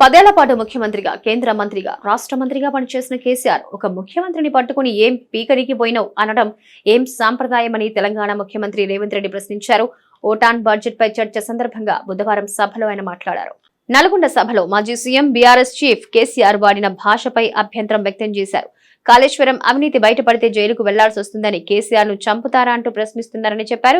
పదేళ్ళ పాటు ముఖ్యమంత్రిగా కేంద్ర మంత్రిగా రాష్ట్ర మంత్రిగా పనిచేసిన కేసీఆర్ ఒక ముఖ్యమంత్రిని పట్టుకుని ఏం పీకరికి పోయినావు అనడం ఏం సాంప్రదాయమని తెలంగాణ ముఖ్యమంత్రి రేవంత్ రెడ్డి ప్రశ్నించారు. ఓటాన్ బడ్జెట్ పై చర్చ సందర్భంగా బుధవారం సభలో ఆయన మాట్లాడారు. నల్గొండ సభలో మాజీ సీఎం బీఆర్ఎస్ చీఫ్ కేసీఆర్ వాడిన భాషపై అభ్యంతరం వ్యక్తం చేశారు. కాళేశ్వరం అవినీతి బయటపడితే జైలుకు వెళ్ళాల్సి వస్తుందని కేసీఆర్ను చంపుతారా అంటూ ప్రశ్నిస్తున్నారని చెప్పారు.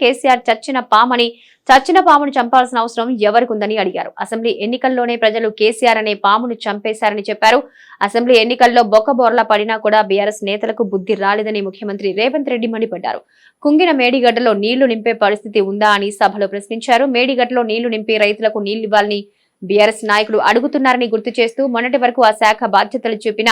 కేసీఆర్ చచ్చిన పామని చచ్చిన పామును చంపాల్సిన అవసరం ఎవరికుందని అడిగారు. అసెంబ్లీ ఎన్నికల్లోనే ప్రజలు కేసీఆర్ అనే పామును చంపేశారని చెప్పారు. అసెంబ్లీ ఎన్నికల్లో బొక్కబోర్లా పడినా కూడా బీఆర్ఎస్ నేతలకు బుద్ధి రాలేదని ముఖ్యమంత్రి రేవంత్ రెడ్డి మండిపడ్డారు. కుంగిన మేడిగడ్డలో నీళ్ళు నింపే పరిస్థితి ఉందా అని సభలో ప్రశ్నించారు. మేడిగడ్డలో నీళ్ళు నింపి రైతులకు నీళ్ళివ్వాలని బీఆర్ఎస్ నాయకులు అడుగుతున్నారని గుర్తు చేస్తూ మొన్నటి వరకు ఆ శాఖ బాధ్యతలు చూపిన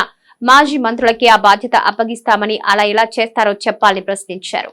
మాజీ మంత్రులకి ఆ బాధ్యత అప్పగిస్తామని అలా ఎలా చేస్తారో చెప్పాలని ప్రశ్నించారు.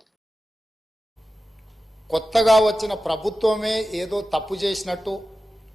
కొత్తగా వచ్చిన ప్రభుత్వమే ఏదో తప్పు చేసినట్టు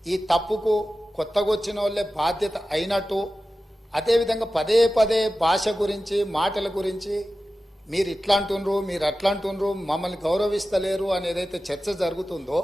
ఈ తప్పుకు కొత్తగా వచ్చిన వాళ్ళే బాధ్యత అయినట్టు అదేవిధంగా పదే పదే భాష గురించి మాటల గురించి మీరు ఇట్లా అంటుండ్రు మీరు అట్లా అంటుండ్రు మమ్మల్ని గౌరవిస్తలేరు అని ఏదైతే చర్చ జరుగుతుందో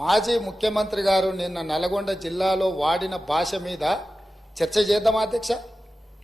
మాజీ ముఖ్యమంత్రి గారు నిన్న నల్గొండ జిల్లాలో వాడిన భాష మీద చర్చ చేద్దాం అధ్యక్ష?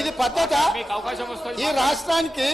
ఇది పద్ధత. ఈ రాష్ట్రానికి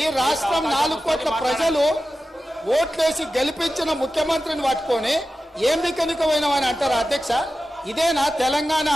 ఈ రాష్ట్రం నాలుగు కోట్ల ప్రజలు ఓట్లేసి గెలిపించిన ముఖ్యమంత్రిని పట్టుకొని ఏం బిక్కనికమైనవని అంటారు అధ్యక్ష? ఇదేనా తెలంగాణ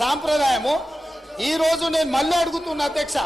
సాంప్రదాయము? ఈ రోజు నేను మళ్ళీ అడుగుతున్నా అధ్యక్ష.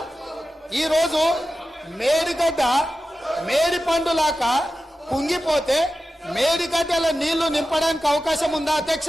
ఈ రోజు మేడిగడ్డ మేడి పండులాక కుంగిపోతే మేడిగడ్డల నీళ్ళు నింపడానికి అవకాశం ఉందా అధ్యక్ష?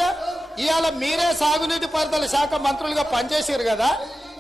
ఇవాళ మీరే సాగునీటి పారుదల శాఖ మంత్రులుగా పనిచేసారు కదా.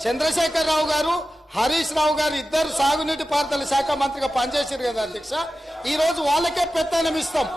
చంద్రశేఖర్ రావు గారు హరీష్ రావు గారు ఇద్దరు సాగునీటి పారుదల శాఖ మంత్రిగా పనిచేసారు కదా అధ్యక్ష? ఈ రోజు వాళ్ళకే పెత్తనం ఇస్తాం.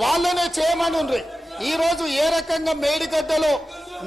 వాళ్ళనే చేయమని ఉండ్రి ఈ రోజు ఏ రకంగా మేడిగడ్డలో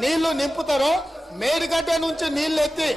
నీళ్ళు నింపుతారో మేడిగడ్డ నుంచి నీళ్ళు ఎత్తి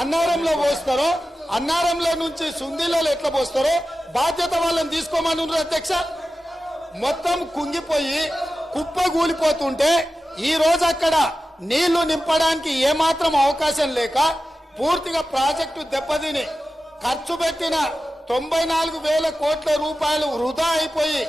అన్నారంలో పోస్తారో అన్నారంలో నుంచి సుందీలలో ఎట్లా పోస్తారో బాధ్యత వాళ్ళని తీసుకోమని ఉండ్రి అధ్యక్ష. మొత్తం కుంగిపోయి కుప్ప కూలిపోతుంటే ఈ రోజు అక్కడ నీళ్ళు నింపడానికి ఏమాత్రం అవకాశం లేక పూర్తిగా ప్రాజెక్టు దెబ్బతిని ఖర్చు పెట్టిన తొంభై నాలుగు వేల కోట్ల రూపాయలు వృధా అయిపోయి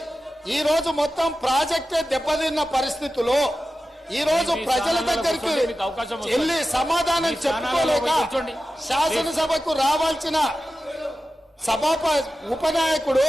ఈ రోజు మొత్తం ప్రాజెక్టే దెబ్బతిన్న పరిస్థితిలో ఈ రోజు ప్రజల దగ్గరికి. వెళ్ళి సమాధానం చెప్పుకోలేక. శాసనసభకు రావాల్సిన సభాప ఉపనాయకుడు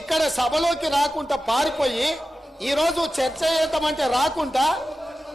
ఇక్కడ సభలోకి రాకుండా పారిపోయి ఈ రోజు చర్చ చేద్దామంటే రాకుండా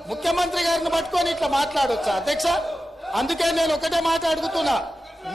ముఖ్యమంత్రి గారిని పట్టుకొని ఇట్లా మాట్లాడొచ్చా? అధ్యక్ష అందుకే నేను ఒకటే మాట్లాడుతున్నా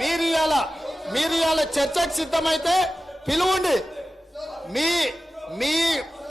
మీరు ఇవాళ మీరు ఇవాళ చర్చకు సిద్ధమైతే పిలువండి. మీ మీ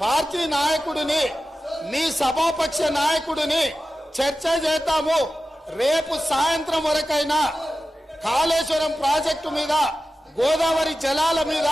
పార్టీ నాయకుడిని మీ సభాపక్ష నాయకుడిని చర్చ చేద్దాము. రేపు సాయంత్రం వరకైనా కాళేశ్వరం ప్రాజెక్టు మీద గోదావరి జలాల మీద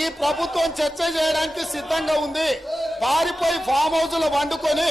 ఈ ప్రభుత్వం చర్చ చేయడానికి సిద్ధంగా ఉంది. పారిపోయి ఫామ్ హౌస్లో వండుకొని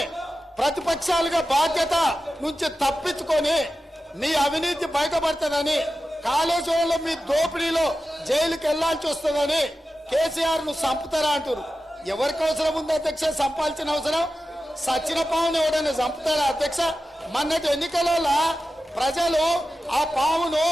ప్రతిపక్షాలుగా బాధ్యత నుంచి తప్పించుకొని మీ అవినీతి బయటపడుతుందని కాళేశ్వరంలో మీ దోపిడీలో జైలుకి వెళ్ళాల్సి వస్తుందని కేసీఆర్ను చంపుతారా అంటారు ఎవరికి అవసరం ఉంది అధ్యక్ష? చంపాల్సిన అవసరం? సచిన పావును ఎవడైనా చంపుతారా అధ్యక్ష? మొన్నటి ఎన్నికలలో ప్రజలు ఆ పామును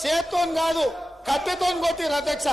చేత్తో కాదు కట్టెతో కొట్టిరు అధ్యక్ష.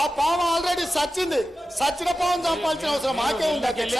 ఆ పాము ఆల్రెడీ సచ్చింది. సచిన పావును చంపాల్సిన అవసరం మాకే ఉంది అధ్యక్ష.